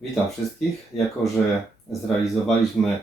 Witam wszystkich. Jako, że zrealizowaliśmy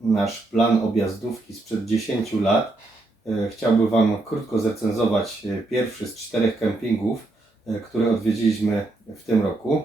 nasz plan objazdówki sprzed 10 lat, e, chciałbym Wam krótko zrecenzować e, pierwszy z czterech kempingów, e, które odwiedziliśmy w tym roku.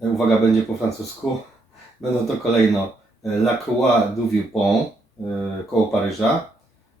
Uwaga, będzie po francusku. Będą to kolejno La Croix du Vieux-Pont koło Paryża.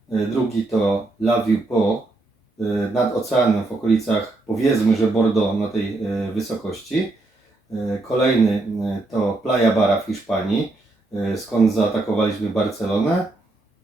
Drugi to La Vieux-Pont nad oceanem w okolicach, powiedzmy, że Bordeaux na tej wysokości. E, Kolejny e, to Playa Bara w Hiszpanii, e, skąd zaatakowaliśmy Barcelonę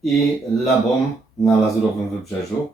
i La Bom na Lazurowym Wybrzeżu.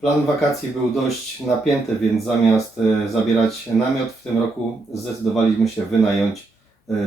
Plan wakacji był dość napięty, więc zamiast zabierać namiot w tym roku zdecydowaliśmy się wynająć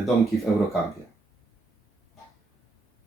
domki w Eurocampie.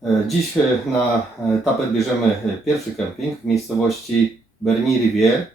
E, Dziś na tapet bierzemy pierwszy kemping w miejscowości Berny-Rivière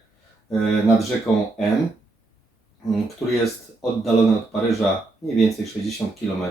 e, nad rzeką N, który jest oddalony od Paryża mniej więcej 60 km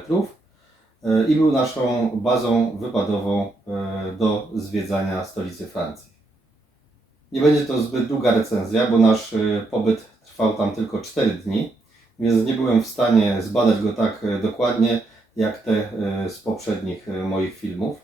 i był naszą bazą wypadową e, do zwiedzania stolicy Francji. Nie będzie to zbyt długa recenzja, bo nasz e, pobyt trwał tam tylko 4 dni, więc nie byłem w stanie zbadać go tak e, dokładnie jak te e, z poprzednich e, moich filmów.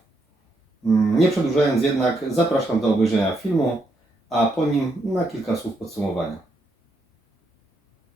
Mm, Nie przedłużając jednak, zapraszam do obejrzenia filmu, a po nim na kilka słów podsumowania.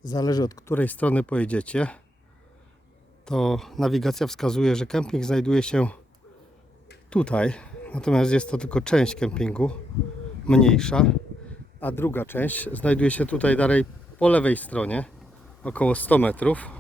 Zależy od której strony pojedziecie. To nawigacja wskazuje, że kemping znajduje się tutaj. Natomiast jest to tylko część kempingu, mniejsza. A druga część znajduje się tutaj dalej po lewej stronie, około 100 metrów.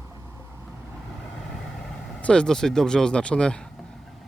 Co jest dosyć dobrze oznaczone.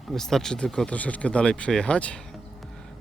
Wystarczy tylko troszeczkę dalej przejechać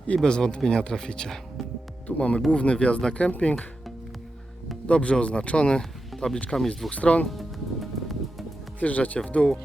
i bez wątpienia traficie. Tu mamy główny wjazd na kemping dobrze oznaczony tabliczkami z dwóch stron. Zjeżdżacie w dół.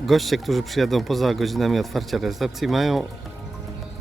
Goście, którzy przyjadą poza godzinami otwarcia recepcji, mają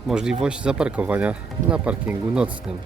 możliwość zaparkowania na parkingu nocnym.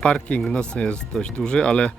Parking nocny jest dość duży, ale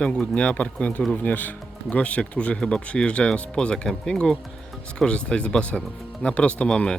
ciągu dnia parkują tu również goście, którzy chyba przyjeżdżają spoza kempingu skorzystać z basenów. Na prosto mamy e,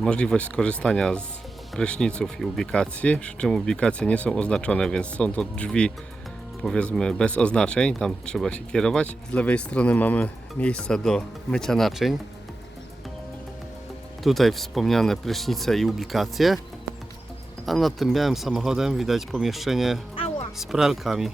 możliwość skorzystania z pryszniców i ubikacji, przy czym ubikacje nie są oznaczone, więc są to drzwi powiedzmy bez oznaczeń, tam trzeba się kierować. Z lewej strony mamy miejsca do mycia naczyń. Tutaj wspomniane prysznice i ubikacje. A nad tym białym samochodem widać pomieszczenie z pralkami.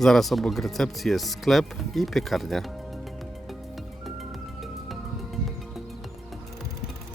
Zaraz obok recepcji jest sklep i piekarnia.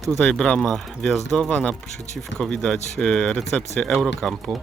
Tutaj brama wjazdowa, naprzeciwko widać e, recepcję Eurocampu.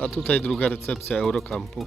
A tutaj druga recepcja Eurocampu.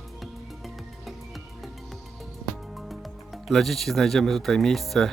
Dla dzieci znajdziemy tutaj miejsce,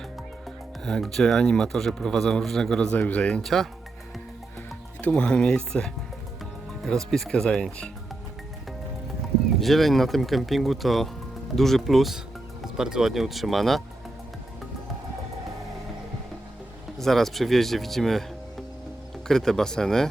e, gdzie animatorzy prowadzą różnego rodzaju zajęcia. I tu mamy miejsce, rozpiskę zajęć. Zieleń na tym kempingu to duży plus, jest bardzo ładnie utrzymana. Zaraz przy wjeździe widzimy kryte baseny.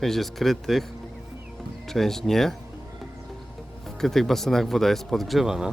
Część jest krytych, część nie. W krytych basenach woda jest podgrzewana.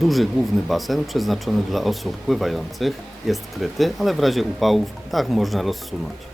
Duży główny basen przeznaczony dla osób pływających jest kryty, ale w razie upałów dach można rozsunąć.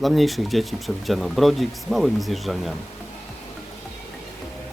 Dla mniejszych dzieci przewidziano brodzik z małymi zjeżdżalniami.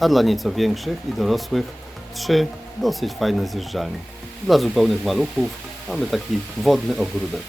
A dla nieco większych i dorosłych trzy dosyć fajne zjeżdżalnie. Dla zupełnych maluchów mamy taki wodny ogródek.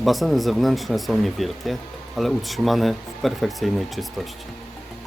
Baseny zewnętrzne są niewielkie, ale utrzymane w perfekcyjnej czystości.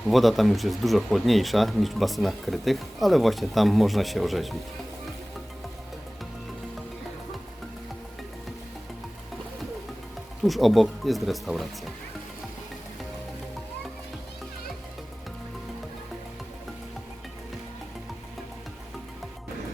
Woda tam już jest dużo chłodniejsza niż w basenach krytych, ale właśnie tam można się orzeźwić. Tuż obok jest restauracja.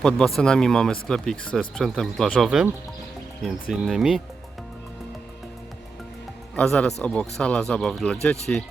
Pod basenami mamy sklepik ze sprzętem plażowym, między innymi. A zaraz obok sala zabaw dla dzieci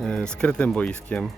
e, z krytym boiskiem.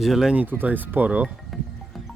Zieleni tutaj sporo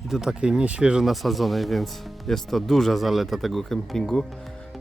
i to takiej nieświeżo nasadzonej, więc jest to duża zaleta tego kempingu,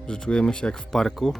że czujemy się jak w parku.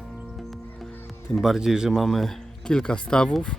Tym bardziej, że mamy kilka stawów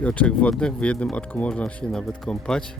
i oczek wodnych. W jednym oczku można się nawet kąpać,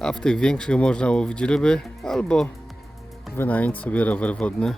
a w tych większych można łowić ryby albo wynająć sobie rower wodny.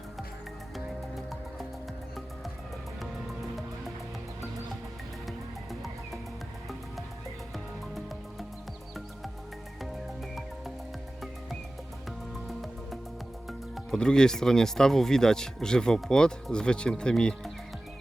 Po drugiej stronie stawu widać żywopłot z wyciętymi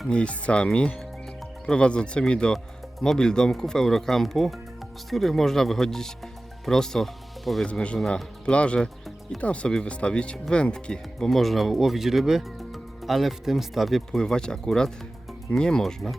miejscami prowadzącymi do mobil domków Eurocampu, z których można wychodzić prosto powiedzmy, że na plażę i tam sobie wystawić wędki, bo można łowić ryby, ale w tym stawie pływać akurat nie można.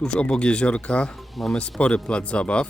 Tuż obok jeziorka mamy spory plac zabaw.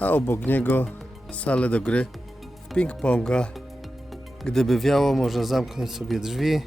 A obok niego salę do gry w ping-ponga. Gdyby wiało, można zamknąć sobie drzwi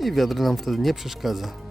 i wiadro nam wtedy nie przeszkadza.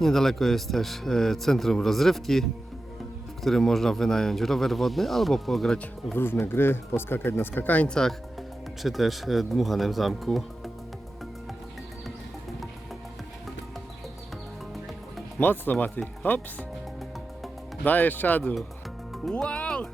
Niedaleko jest też e, centrum rozrywki, w którym można wynająć rower wodny albo pograć w różne gry, poskakać na skakańcach, czy też e, dmuchanym zamku. Mocno Mati, hops! Dajesz czadu. Wow!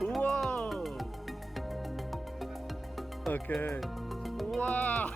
Wow! Okej. Wow!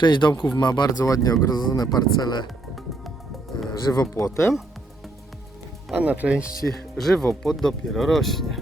Część domków ma bardzo ładnie ogrodzone parcele e, żywopłotem, a na części żywopłot dopiero rośnie.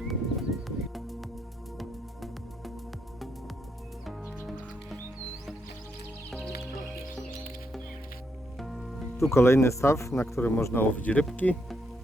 Tu kolejny staw, na którym można łowić rybki.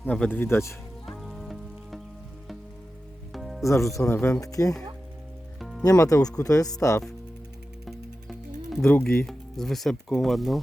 Nawet widać zarzucone wędki. Nie Mateuszku, to jest staw. Drugi z wysepką ładną.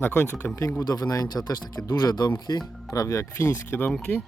Na końcu kempingu do wynajęcia też takie duże domki, prawie jak fińskie domki.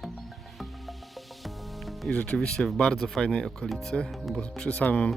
I rzeczywiście w bardzo fajnej okolicy, bo przy samym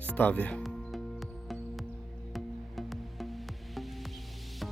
stawie.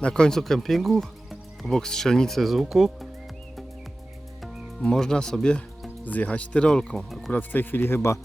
Na końcu kempingu, obok strzelnicy z łuku, można sobie zjechać tyrolką. Akurat w tej chwili chyba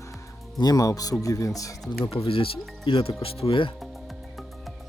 nie ma obsługi, więc trudno powiedzieć ile to kosztuje.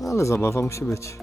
Ale zabawa musi być.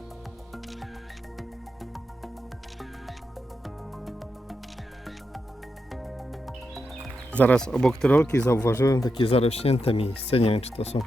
Zaraz obok tyrolki zauważyłem takie zarośnięte miejsce. Nie wiem, czy to są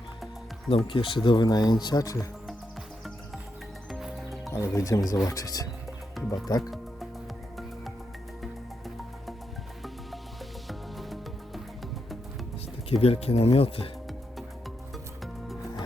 domki jeszcze do wynajęcia, czy. Ale wejdziemy zobaczyć. Chyba tak. Takie wielkie namioty.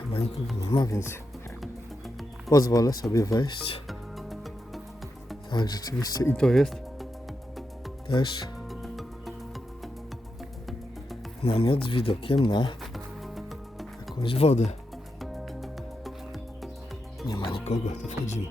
Chyba nikogo nie ma, więc pozwolę sobie wejść. Tak, rzeczywiście i to jest też namiot z widokiem na jakąś wodę. Nie ma nikogo, to wchodzimy.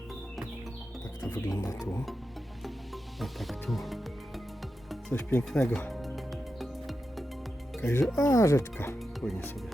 Tak to wygląda tu. A tak tu. Coś pięknego. A rzeczka płynie sobie.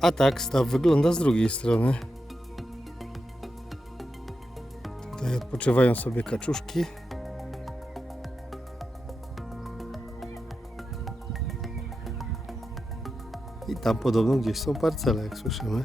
A tak staw wygląda z drugiej strony. Tutaj odpoczywają sobie kaczuszki. I tam podobno gdzieś są parcele, jak słyszymy.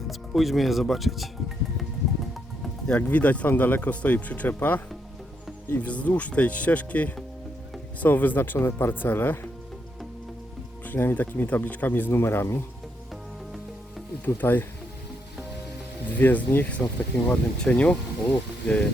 Więc pójdźmy je zobaczyć. Jak widać tam daleko stoi przyczepa i wzdłuż tej ścieżki są wyznaczone parcele. Przynajmniej takimi tabliczkami z numerami. I tutaj dwie z nich są w takim ładnym cieniu. O, wieje.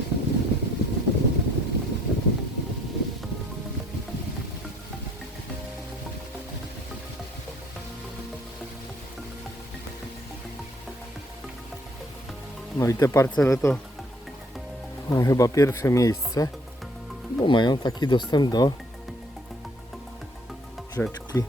No i te parcele to mają chyba pierwsze miejsce, bo mają taki dostęp do rzeczki.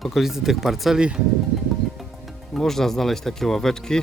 W okolicy tych parceli można znaleźć takie ławeczki,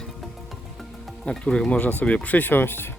na których można sobie przysiąść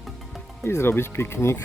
i zrobić piknik.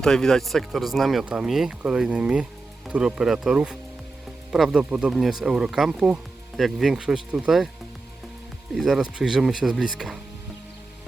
Tutaj widać sektor z namiotami kolejnymi turoperatorów. Prawdopodobnie z Eurocampu, jak większość tutaj. I zaraz przyjrzymy się z bliska.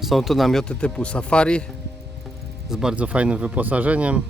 Są to namioty typu safari z bardzo fajnym wyposażeniem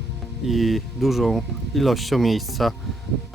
i dużą ilością miejsca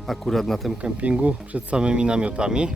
akurat na tym kempingu przed samymi namiotami.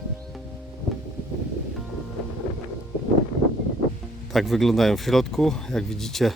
Tak wyglądają w środku. Jak widzicie,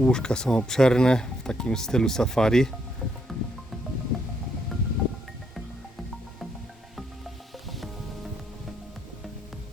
Łóżka są obszerne w takim stylu safari.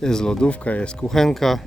Jest lodówka, jest kuchenka.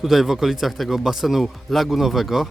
Tutaj w okolicach tego basenu lagunowego,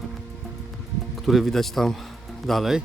który widać tam dalej,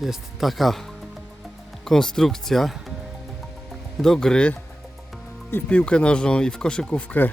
jest taka konstrukcja do gry i w piłkę nożną, i w koszykówkę,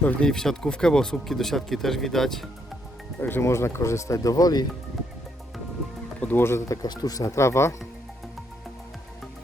pewnie i w siatkówkę, bo słupki do siatki też widać. Także można korzystać do woli. Podłoże to taka sztuczna trawa.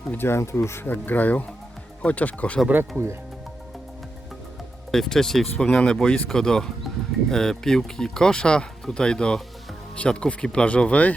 Widziałem tu już jak grają, chociaż kosza brakuje. Wcześniej wspomniane boisko do e, piłki kosza, tutaj do siatkówki plażowej,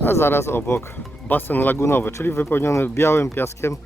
a zaraz obok basen lagunowy, czyli wypełniony białym piaskiem,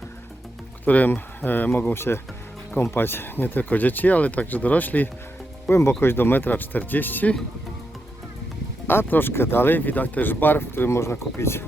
w którym e, mogą się kąpać nie tylko dzieci, ale także dorośli. Głębokość do 1,40 m. A troszkę dalej widać też bar, w którym można kupić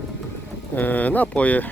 e, napoje,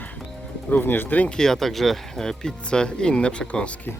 również drinki, a także e, pizzę i inne przekąski.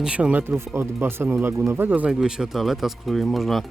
Pięćdziesiąt metrów od basenu lagunowego znajduje się toaleta, z której można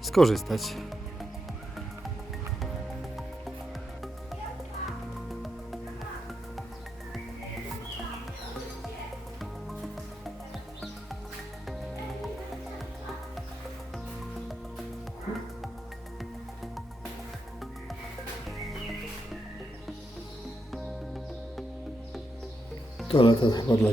skorzystać.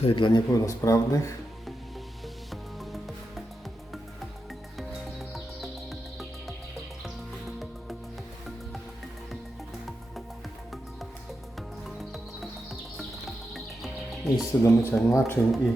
Tutaj dla niepełnosprawnych. Miejsce do mycia naczyń i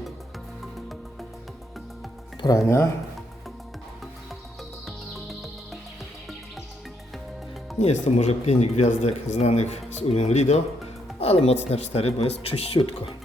prania. Nie jest to może 5 gwiazdek znanych z Union Lido, ale mocne 4, bo jest czyściutko.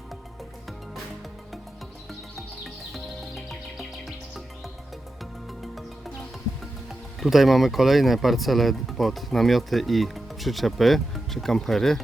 Tutaj mamy kolejne parcele pod namioty i przyczepy czy kampery.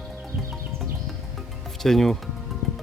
W cieniu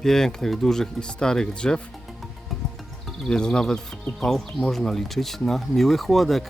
pięknych, dużych i starych drzew. Więc nawet w upał można liczyć na miły chłodek.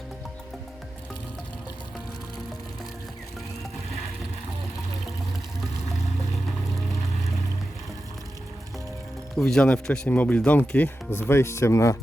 Tu widziane wcześniej mobil domki z wejściem na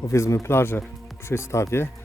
powiedzmy plażę w przystawie, z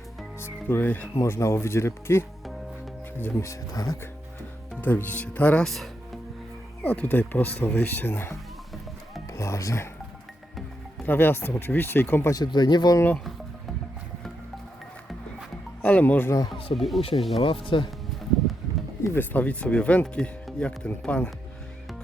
której można łowić rybki. Przejdziemy się tak. Tutaj widzicie taras, a tutaj prosto wyjście na plażę. Trawiastą oczywiście i kąpać się tutaj nie wolno, ale można sobie usiąść na ławce i wystawić sobie wędki, jak ten pan,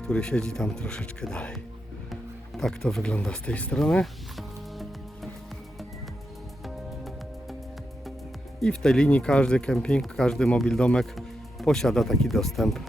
który siedzi tam troszeczkę dalej. Tak to wygląda z tej strony. I w tej linii każdy kemping, każdy mobil domek posiada taki dostęp.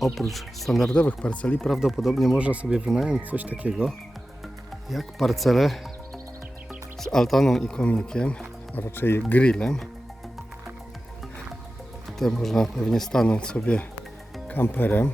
Oprócz standardowych parceli prawdopodobnie można sobie wynająć coś takiego jak parcele z altaną i kominkiem, a raczej grillem. Tutaj można pewnie stanąć sobie kamperem.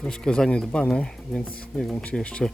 Troszkę zaniedbane, więc nie wiem czy jeszcze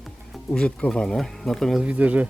użytkowane. Natomiast widzę, że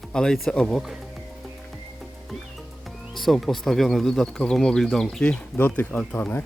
w alejce obok są postawione dodatkowo mobil domki do tych altanek.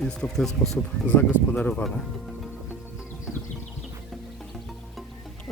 Jest to w ten sposób zagospodarowane.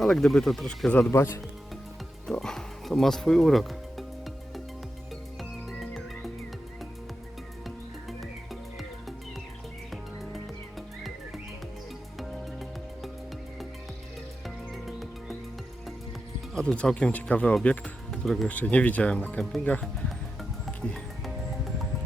Ale gdyby to troszkę zadbać, to, to ma swój urok. A tu całkiem ciekawy obiekt, którego jeszcze nie widziałem na kempingach. Taki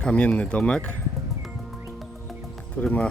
kamienny domek, który ma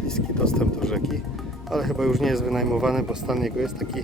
bliski dostęp do rzeki, ale chyba już nie jest wynajmowany, bo stan jego jest taki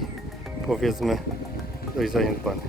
powiedzmy dość zaniedbany.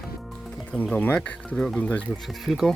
To ten domek, który oglądaliśmy przed chwilką,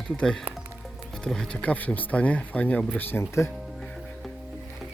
a tutaj w trochę ciekawszym stanie, fajnie obrośnięty.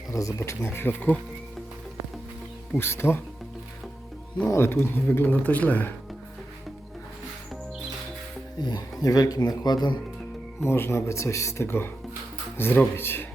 Zaraz zobaczymy w środku. Pusto. No ale tu nie wygląda to źle. I niewielkim nakładem można by coś z tego zrobić.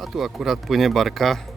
A tu akurat płynie barka.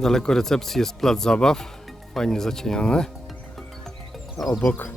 Niedaleko recepcji jest plac zabaw, fajnie zacieniony. A obok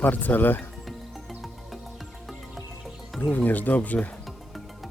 parcele również dobrze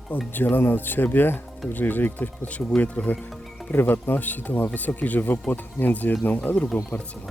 oddzielone od siebie. Także jeżeli ktoś potrzebuje trochę prywatności, to ma wysoki żywopłot między jedną a drugą parcelą.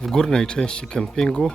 W górnej części kempingu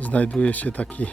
znajduje się taki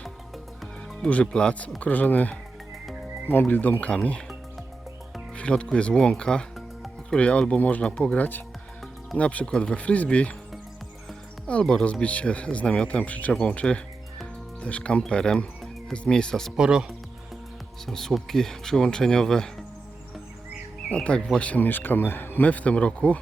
duży plac okrążony mobil domkami. W środku jest łąka, na której albo można pograć, na przykład we frisbee, albo rozbić się z namiotem, przyczepą, czy też kamperem. Jest miejsca sporo, są słupki przyłączeniowe. A tak właśnie mieszkamy my w tym roku.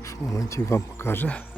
Już momencik Wam pokażę.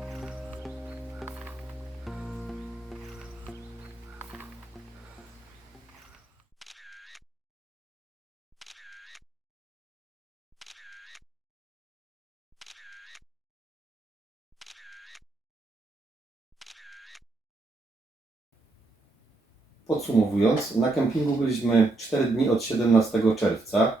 Podsumowując, na kempingu byliśmy 4 dni od 17 czerwca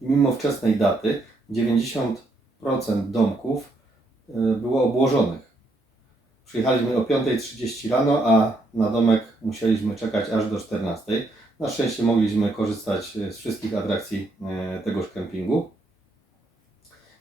i mimo wczesnej daty 90% domków y, było obłożonych. Przyjechaliśmy o 5.30 rano, a na domek musieliśmy czekać aż do 14.00. Na szczęście mogliśmy korzystać y, z wszystkich atrakcji y, tegoż kempingu,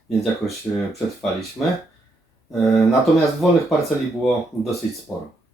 więc jakoś przetrwaliśmy. Natomiast wolnych parceli było dosyć sporo.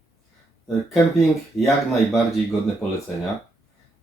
E, Kemping jak najbardziej godny polecenia.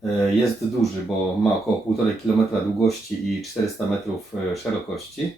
E, Jest duży, bo ma około 1,5 km długości i 400 metrów e, szerokości.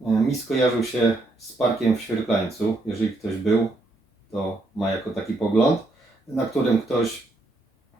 Mi skojarzył się z parkiem w Świerklańcu. Jeżeli ktoś był, to ma jako taki pogląd, na którym ktoś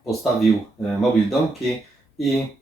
postawił mobil domki i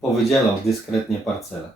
powydzielał dyskretnie parcele.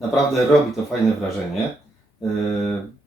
Naprawdę robi to fajne wrażenie. E,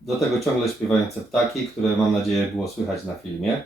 Do tego ciągle śpiewające ptaki, które mam nadzieję było słychać na filmie.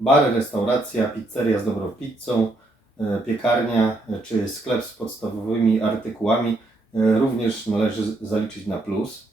Bar, restauracja, pizzeria z dobrą pizzą, e, piekarnia czy sklep z podstawowymi artykułami e, również należy zaliczyć na plus.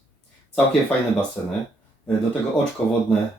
Całkiem fajne baseny. Do tego oczko wodne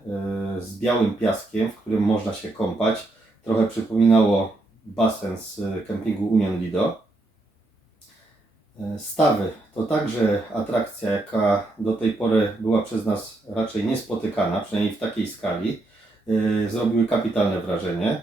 z białym piaskiem, w którym można się kąpać. Trochę przypominało basen z kempingu Union Lido. E, Stawy to także atrakcja, jaka do tej pory była przez nas raczej niespotykana, przynajmniej w takiej skali. E, Zrobiły kapitalne wrażenie.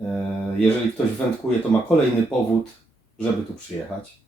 E, Jeżeli ktoś wędkuje, to ma kolejny powód, żeby tu przyjechać.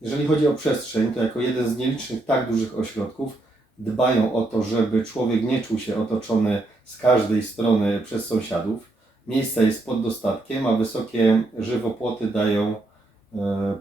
Jeżeli chodzi o przestrzeń, to jako jeden z nielicznych tak dużych ośrodków dbają o to, żeby człowiek nie czuł się otoczony z każdej strony przez sąsiadów. Miejsca jest pod dostatkiem, a wysokie żywopłoty dają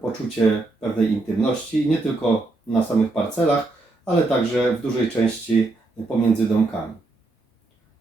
poczucie pewnej intymności, nie tylko na samych parcelach, ale także w dużej części pomiędzy domkami.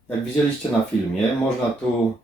Jak widzieliście na filmie, można tu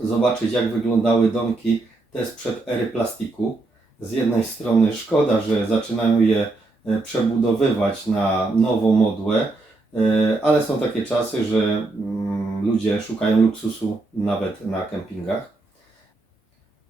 zobaczyć, jak wyglądały domki te sprzed ery plastiku. Z jednej strony szkoda, że zaczynają je e, przebudowywać na nową modłę, e, ale są takie czasy, że mm, ludzie szukają luksusu nawet na kempingach.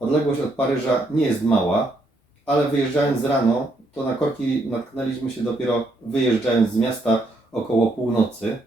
Odległość od Paryża nie jest mała, ale wyjeżdżając rano, to na korki natknęliśmy się dopiero wyjeżdżając z miasta około północy,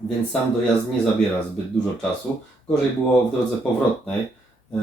więc sam dojazd nie zabiera zbyt dużo czasu. Gorzej było w drodze powrotnej. E,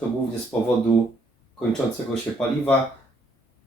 To głównie z powodu kończącego się paliwa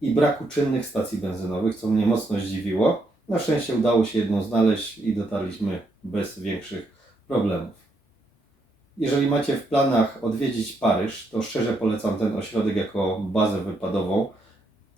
i braku czynnych stacji benzynowych, co mnie mocno zdziwiło. Na szczęście udało się jedną znaleźć i dotarliśmy bez większych problemów. Jeżeli macie w planach odwiedzić Paryż, to szczerze polecam ten ośrodek jako bazę wypadową,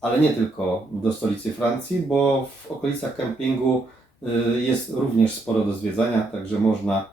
ale nie tylko do stolicy Francji, bo w okolicach kempingu y, jest również sporo do zwiedzania, także można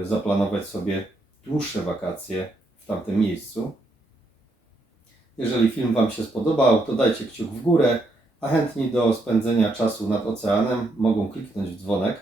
y, zaplanować sobie dłuższe wakacje w tamtym miejscu. Jeżeli film Wam się spodobał, to dajcie kciuk w górę, a chętni do spędzenia czasu nad oceanem mogą kliknąć w dzwonek,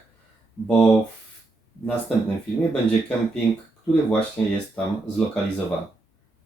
bo w następnym filmie będzie kemping, który właśnie jest tam zlokalizowany.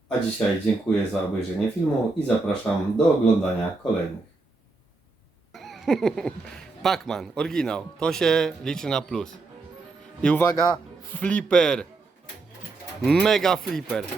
A dzisiaj dziękuję za obejrzenie filmu i zapraszam do oglądania kolejnych. Pacman, oryginał. To się liczy na plus. I uwaga, flipper. Mega flipper.